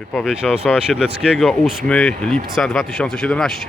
Wypowiedź Radosława Siedleckiego 8 lipca 2017.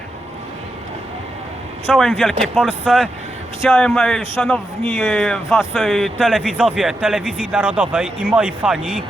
Czołem Wielkiej Polsce. Chciałem, e, szanowni e, was e, telewizowie Telewizji Narodowej i moi fani,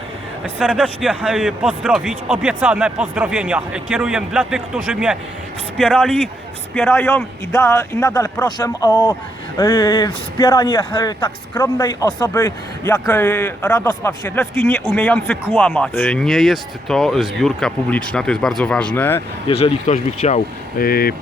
serdecznie pozdrowić. Obiecane pozdrowienia kieruję dla tych, którzy mnie wspierali, wspierają i, da, i nadal proszę o e, wspieranie e, tak skromnej osoby jak e, Radosław Siedlecki, nie umiejący kłamać. Nie jest to zbiórka publiczna, to jest bardzo ważne. Jeżeli ktoś by chciał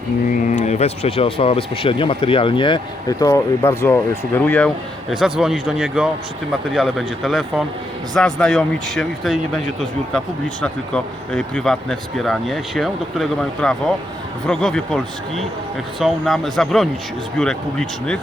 mm, wesprzeć Radosława bezpośrednio, materialnie, to bardzo sugeruję zadzwonić do niego. Przy tym materiale będzie telefon, zaznajomić się i wtedy nie będzie to zbiórka publiczna, tylko prywatne wspieranie się, do którego mamy prawo. Wrogowie Polski chcą nam zabronić zbiórek publicznych.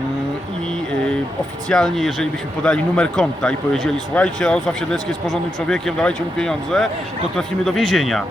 Mm, I y, oficjalnie, jeżeli byśmy podali numer konta i powiedzieli, słuchajcie, Radosław Siedlecki jest porządnym człowiekiem, dawajcie mu pieniądze, to trafimy do więzienia.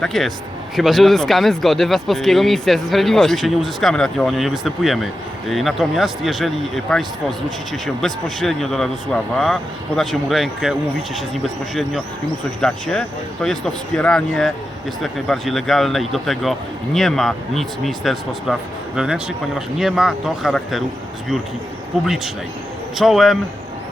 Tak jest. Chyba, że Natomiast- uzyskamy zgodę Was-Polskiego Yy, Ministerstwa Oczywiście Sprawiedliwości. nie uzyskamy, nad nią, o nią nie występujemy. Yy, Natomiast jeżeli Państwo zwrócicie się bezpośrednio do Radosława, podacie mu rękę, umówicie się z nim bezpośrednio i mu coś dacie, to jest to wspieranie, jest to jak najbardziej legalne i do tego nie ma nic Ministerstwo Spraw Wewnętrznych, ponieważ nie ma to charakteru zbiórki publicznej. Czołem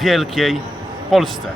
Wielkiej Polsce.